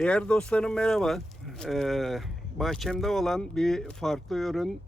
Değerli dostlarım merhaba. Ee, bahçemde olan bir farklı ürün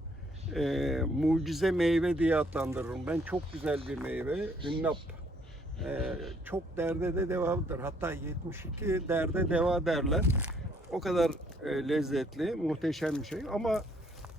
e, mucize meyve diye adlandırırım. Ben çok güzel bir meyve. Hünnap. Ee, çok derde de devadır. Hatta 72 derde deva derler. O kadar e, lezzetli, muhteşem bir şey. Ama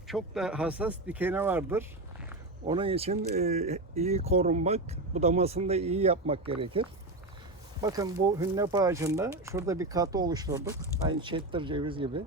çok da hassas dikeni vardır. Onun için e, iyi korunmak, budamasını da iyi yapmak gerekir. Bakın bu hünnep ağacında şurada bir kat oluşturduk. Aynı çettır ceviz gibi.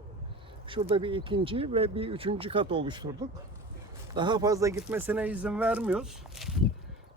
Şurada bir ikinci ve bir üçüncü kat oluşturduk. Daha fazla gitmesine izin vermiyoruz.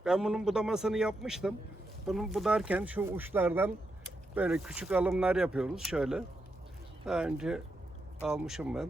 Ben bunun budamasını yapmıştım. Bunun budarken şu uçlardan böyle küçük alımlar yapıyoruz şöyle. Daha önce almışım ben.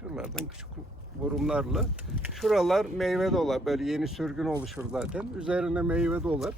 Şuralardan küçük vurumlarla. Şuralar meyve dolar. Böyle yeni sürgün oluşur zaten. Üzerine meyve dolar.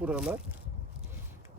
Buralar.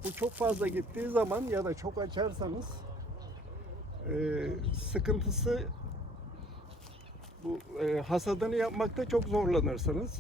Bu çok fazla gittiği zaman ya da çok açarsanız e, sıkıntısı bu e, hasadını yapmakta çok zorlanırsınız.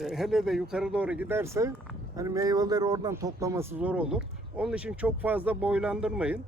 E, hele de yukarı doğru giderse hani meyveleri oradan toplaması zor olur. Onun için çok fazla boylandırmayın.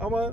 Ama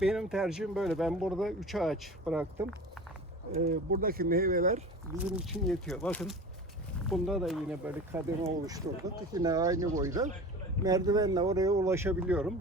benim tercihim böyle. Ben burada 3 ağaç bıraktım. E, buradaki meyveler bizim için yetiyor. Bakın Bunda da yine böyle kademe oluşturduk. Yine aynı boyda. Merdivenle oraya ulaşabiliyorum.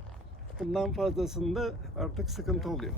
Bundan fazlasında artık sıkıntı oluyor.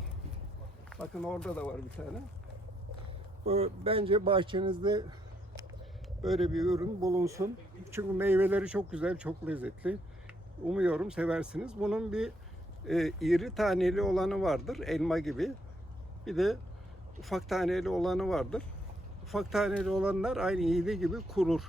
Bakın orada da var bir tane. Bu, bence bahçenizde böyle bir ürün bulunsun. Çünkü meyveleri çok güzel, çok lezzetli. Umuyorum seversiniz. Bunun bir e, iri taneli olanı vardır, elma gibi. Bir de ufak taneli olanı vardır. Ufak taneli olanlar aynı iğne gibi kurur.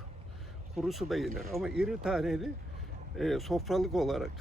Kurusu da yenir. Ama iri taneli e, sofralık olarak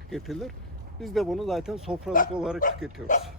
tüketilir. Biz de bunu zaten sofralık olarak tüketiyoruz.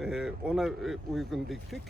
E, ona e, uygun diktik.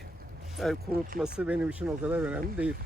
Yani kurutması benim için o kadar önemli değil.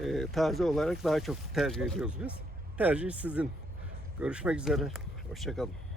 E, taze olarak daha çok tercih ediyoruz biz. Tercih sizin. Görüşmek üzere. Hoşçakalın.